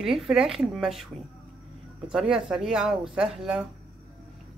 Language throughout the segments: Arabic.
فيليه الفراخ المشوي بطريقة سريعة وسهلة.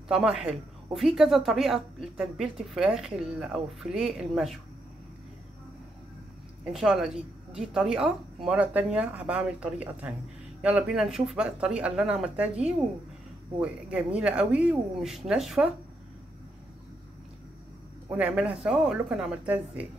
طعمها حلو. وفي كذا طريقة لتتبيلة الفراخ ال- أو فيليه المشوي. إن شاء الله دي دي طريقة. ومرة تانية هبعمل طريقة تانية. يلا بينا نشوف بقى الطريقة اللي أنا عملتها دي و... وجميلة قوي ومش ناشفة. ونعملها سوا وأقول لكم أنا عملتها إزاي.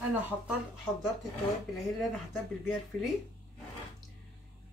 أنا حضرت حضرت التوابل اهي اللي أنا هتبل بيها الفيليه.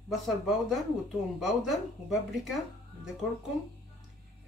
بصل بودر وتوم بودر وبابريكا ده كركم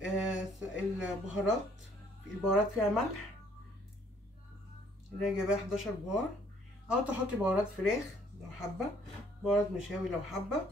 آه البهارات. البهارات فيها ملح. اللي أنا جايباها 11 بهار. أو تحطي بهارات فراخ لو حابة. بهارات مشاوي لو حابة.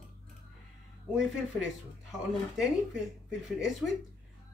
وفلفل أسود. هقولهم تاني. فلفل أسود.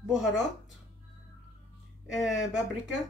بهارات. آه بابريكا.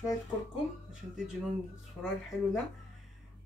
شوية كركم عشان تدي لون الاصفرار الحلو ده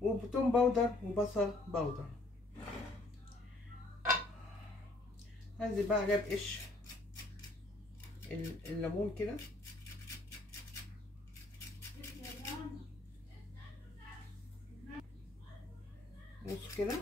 وبتوم powder وبصل powder. هنزل بقى عليها بقش الليمون كده. بص كده.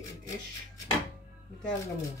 القش بتاع الليمون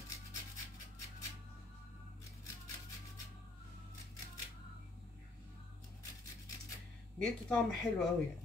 بيدي طعم حلو قوي يعني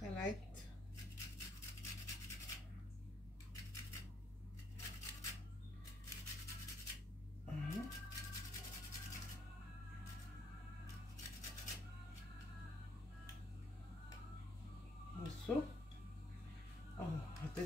خلعت بصوا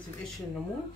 حطيت القش الليمون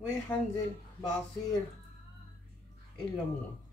وهنزل بعصير الليمون.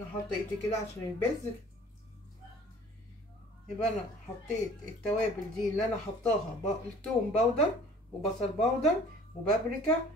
نحط ايدي كده عشان البذر. يبقى أنا حطيت التوابل دي اللي أنا حطاها التوم باودر وبصل باودر وبابريكا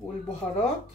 والبهارات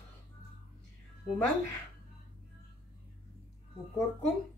وملح وكركم.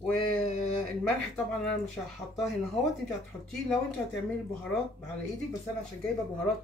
والملح طبعا أنا مش هحطها هنا أهوت أنت هتحطيه لو أنت هتعملي بهارات على إيدك بس أنا عشان جايبة بهارات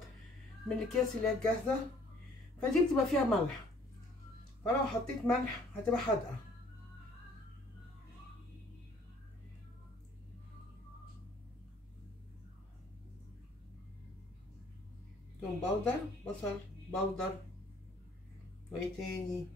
من الأكياس اللي هي الجاهزة. فدي بتبقى فيها ملح. فلو حطيت ملح هتبقى حادقة. توم powder بصل powder وإيه تاني؟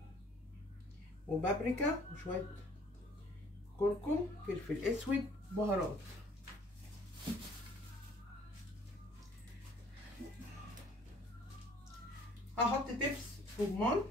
وبابريكا وشوية كركم فلفل أسود بهارات. هحط دبس رمان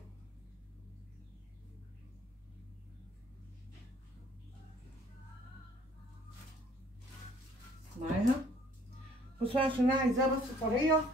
بصوا عشان أنا عايزاها بس طرية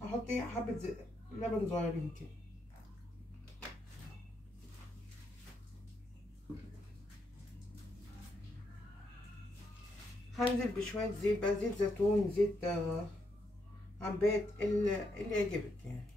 هحط إيه؟ حبة لبن صغيرين كده. هنزل بشوية زيت بقى زيت زيتون زيت آه، عباد اللي اللي يعجبك يعني.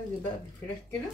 هنزل بقى بالفراخ كده.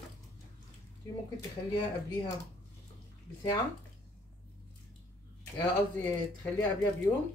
دي ممكن تخليها قبليها بساعة. آه، قصدي تخليها قبلها بيوم.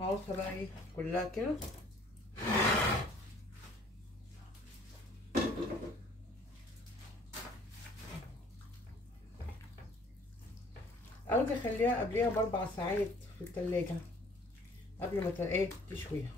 هقصها بقى إيه كلها كده. أو تخليها قبلها بأربع ساعات في التلاجة. قبل ما إيه تشويها.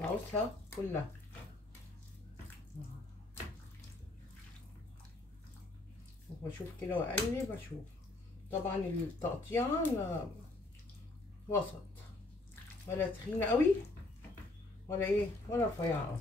بعوزها كلها. بشوف كده وأقلب أشوف. طبعا التقطيعة أنا وسط. ولا تخينة قوي ولا إيه؟ ولا رفيعة. قوي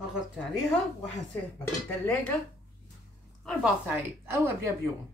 هغطي عليها وهسيبها في التلاجة أربع ساعات أو قبلها بيوم.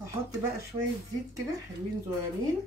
هحط بقى شوية زيت كده حلوين صغيرين.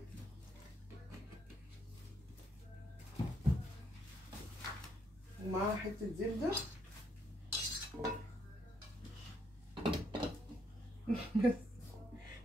ومعاها حتة زبدة.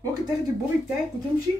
ممكن تاخدي البوبي بتاعك وتمشي؟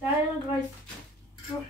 تعالى يا جرايس. روح.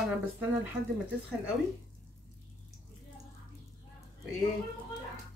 طبعا أنا بستنى لحد ما تسخن قوي. وايه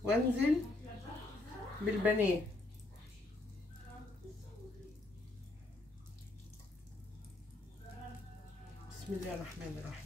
وأنزل بالبانيه. بسم الله الرحمن الرحيم.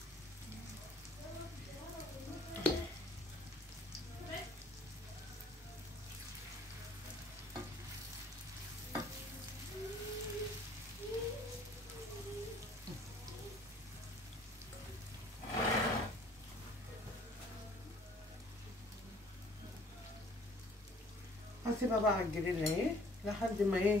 هسيبها بقى على الجريل اهي لحد ما إيه؟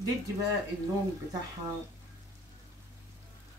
تدي بقى اللون بتاعها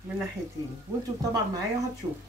من ناحيتين وانتوا طبعا معايا هتشوفوا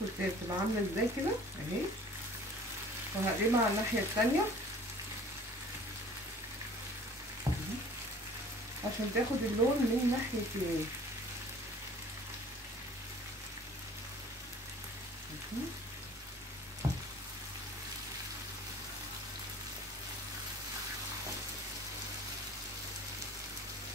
كنت بتبقى عاملة إزاي كده؟ اهي. وهقلبها على الناحية التانية. عشان تاخد اللون من ناحيتين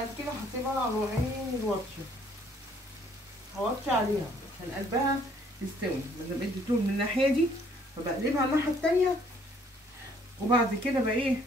بعد كده هسيبها على عين الوطشة هوطي عليها عشان قلبها يستوي. لما بدي طول من الناحية دي فبقلبها على الناحية التانية وبعد كده بقى إيه؟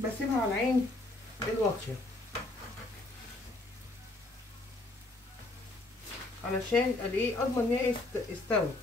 بسيبها على عين الوطشة علشان قال إيه أضمن إن هي است- استوت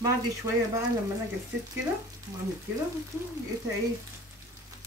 بعد شوية بقى لما أنا جسيت كده واعمل كده لقيتها إيه؟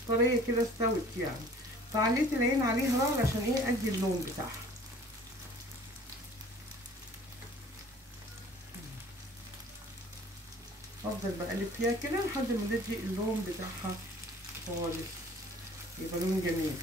طرية كده استوت يعني. فعليت العين عليها بقى علشان إيه؟ أدي اللون بتاعها. أفضل بقلب فيها كده لحد ما تدي اللون بتاعها خالص. يبقى لون جميل.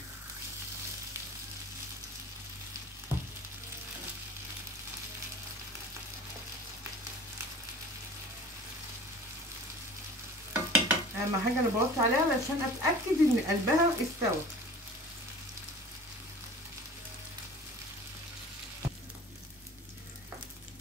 أهم حاجة أنا بوطي عليها علشان أتأكد إن قلبها استوى.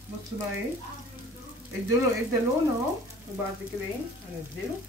بصوا بقى إيه. اديله ادى لون أهو وبعد كده إيه هنزله.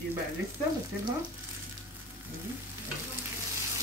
دي بقى لسه بسيبها.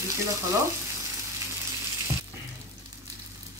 دي كده خلاص.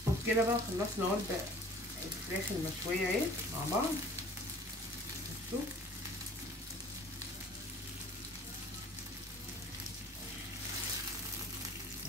وبكده بقى خلصنا ورده الفراخ المشوية اهي مع بعض. بصوا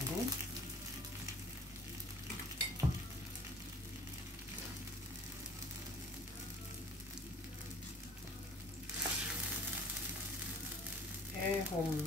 اهو إيه هم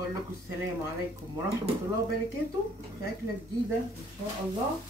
أقول لكم السلام عليكم ورحمة الله وبركاته. في أكلة جديدة إن شاء الله.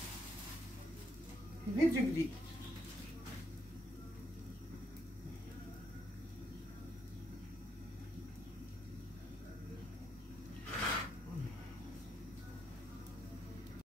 في فيديو جديد.